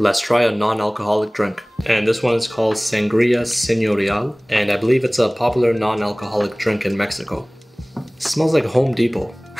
Let's try a non-alcoholic drink. And this one is called Sangria Señorial, and I believe it's a popular non-alcoholic drink in Mexico. It smells like Home Depot.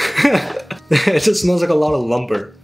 it just smells like a lot of lumber.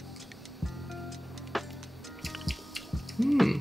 Hmm.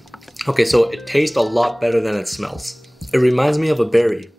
Okay, so it tastes a lot better than it smells. It reminds me of a berry.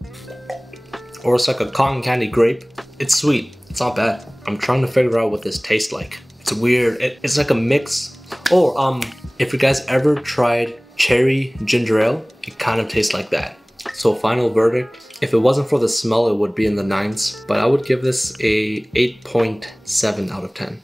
Or it's like a cotton candy grape. It's sweet. It's not bad. I'm trying to figure out what this tastes like. It's weird. It, it's like a mix. Oh, um, if you guys ever tried cherry ginger ale, it kind of tastes like that. So final verdict, if it wasn't for the smell, it would be in the nines, but I would give this a 8.7 out of 10.